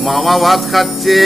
মামা ভাত খাচ্ছে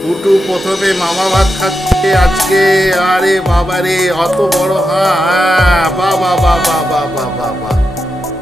পুটু প্রথমে মামা ভাত খাচ্ছে আজকে আরে বাবা রে অত বড় হ্যাঁ বা বা বা বা বা বা বা বা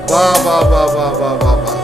বাহ বাহ বাহ বাহ বাহ বাহ বাহ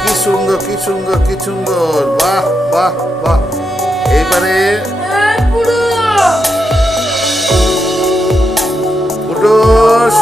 কি সুন্দর কি সুন্দর কি সুন্দর বাহ বাহ বাহ পুটুস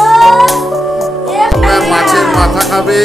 মাছের মাথা খাবে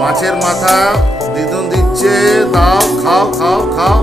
মাছের মাথা দিদুন দিচ্ছে, দাও, খাও খাও খাও,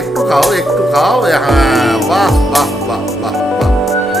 একটু খাও একটু খাও হ্যাঁ বাহ বাহ বাহ বাহ বাহ।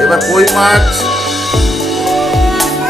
এবার কই মাছ?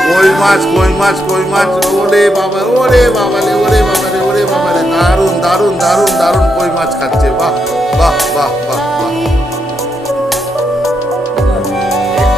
কই মাছ কই মাছ কই মাছ? ওরে বাবা ওরে বাবা রে, ওরে বাবালে ওরে বাবালে দারুণ দারুণ দারুণ দারুণ কই মাছ খাচ্ছে, বাহ বাহ বাহ বাহ বাহ।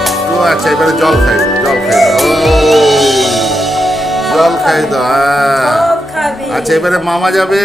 একটু আচ্ছা এবারে জল খাই জল খাই জল খাই দাও হ্যাঁ। আচ্ছা এবারে মামা যাবে।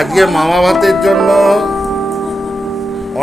আজকে মামা ভাতের জন্য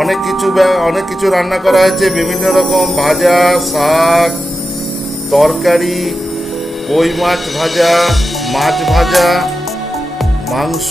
অনেক কিছু অনেক কিছু রান্না করা হয়েছে। বিভিন্ন রকম ভাজা শাক তরকারি কই মাছ ভাজা মাছ ভাজা মাংস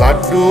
লাড্ডু।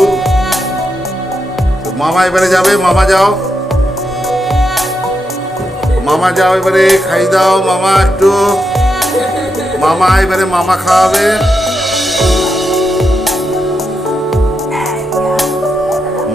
মামা এবারে যাবে মামা যাও। মামা যাও এবারে খাই দাও। মামা একটু মামা, এবারে মামা খাওয়াবে।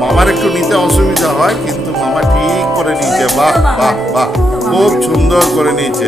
মামার একটু নিতে অসুবিধা হয়, কিন্তু মামা ঠিক করে নিয়েছে। বাহ বাহ বাহ, খুব সুন্দর করে নিয়েছে।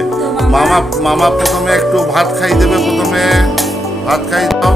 মামা মামা প্রথমে একটু ভাত খাই দেবে, প্রথমে ভাত খাই দাও।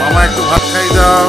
মামা একটু ভাত খাই দাও।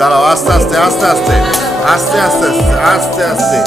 দাঁড়াও, আস্তে আস্তে আস্তে আস্তে। আস্তে আস্তে আস্তে আস্তে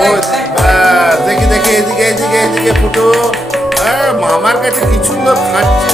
ও দেখি দেখি, এদিকে এদিকে এদিকে ফুটো। হ্যাঁ মামার কাছে কিছু লোক খাচ্ছে।